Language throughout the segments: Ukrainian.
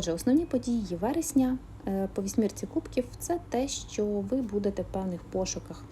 Отже, основні події вересня е, по вісьмірці кубків це те, що ви будете в певних пошуках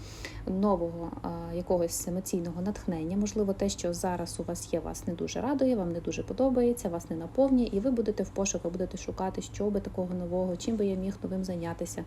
нового якогось емоційного натхнення. Можливо, те, що зараз у вас є, вас не дуже радує, вам не дуже подобається, вас не наповнює, і ви будете в пошуках, будете шукати, що би такого нового, чим би я міг новим зайнятися,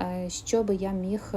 е, що би я міг.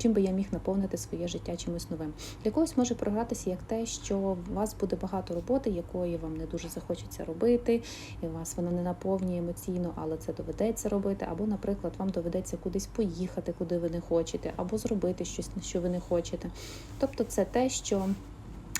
Чим би я міг наповнити своє життя чимось новим. Для когось може програтися як те, що у вас буде багато роботи, якої вам не дуже захочеться робити, і вас вона не наповнює емоційно, але це доведеться робити. Або, наприклад, вам доведеться кудись поїхати, куди ви не хочете, або зробити щось, на що ви не хочете. Тобто, це те, що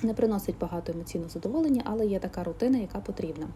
не приносить багато емоційного задоволення, але є така рутина, яка потрібна.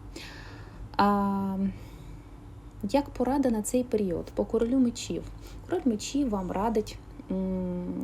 А, як порада на цей період по королю мечів? Король мечів вам радить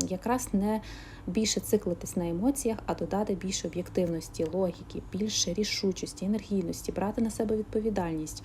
якраз не більше циклитись на емоціях, а додати більше об'єктивності, логіки, більше рішучості, енергійності, брати на себе відповідальність,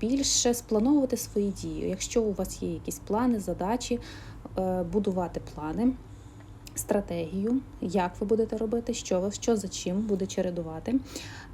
більше сплановувати свої дії. Якщо у вас є якісь плани, задачі, е, будувати плани. Стратегію, як ви будете робити, що ви що за чим буде чередувати.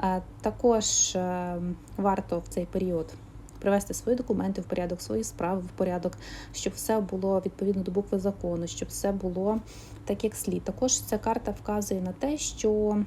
Е, Також е, варто в цей період привести свої документи в порядок, свої справи в порядок, щоб все було відповідно до букви закону, щоб все було так, як слід. Також ця карта вказує на те, що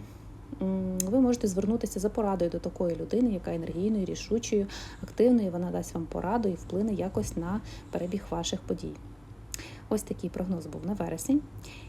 ви можете звернутися за порадою до такої людини, яка енергійною, рішучою, активною. Вона дасть вам пораду і вплине якось на перебіг ваших подій. Ось такий прогноз був на вересень.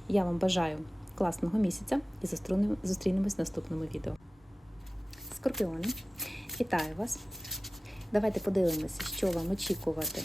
Я вам бажаю класного місяця і зустрінемось в наступному відео. Скорпіони, вітаю вас! Давайте подивимося, що вам очікувати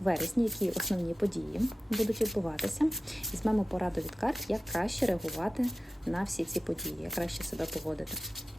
в вересні, які основні події будуть відбуватися. Візьмемо пораду від карт, як краще реагувати на всі ці події, як краще себе поводити,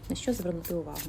на що звернути увагу.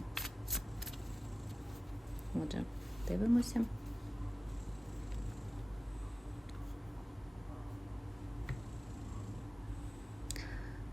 Отже, дивимося.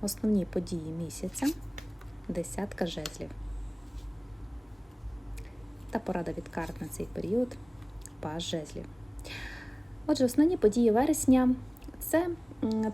Основні події місяця десятка жезлів. Та порада від карт на цей період паж жезлів. Отже, основні події вересня це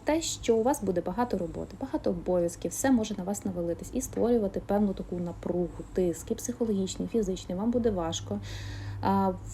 те, що у вас буде багато роботи, багато обов'язків, все може на вас навалитись і створювати певну таку напругу, тиск, і психологічний, і фізичний, вам буде важко.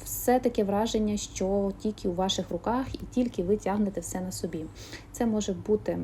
Все таке враження, що тільки у ваших руках і тільки ви тягнете все на собі. Це може бути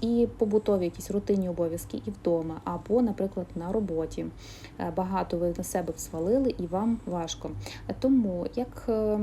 і побутові якісь рутинні обов'язки, і вдома, або, наприклад, на роботі. Е, Багато ви на себе свалили і вам важко. Тому як. е,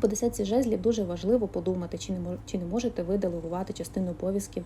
по десятці жезлів дуже важливо подумати, чи не чи не можете ви делегувати частину обов'язків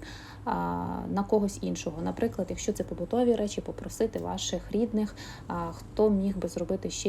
на когось іншого. Наприклад, якщо це побутові речі, попросити ваших рідних, а, хто міг би зробити ще